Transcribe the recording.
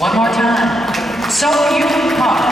One more time. So you can come.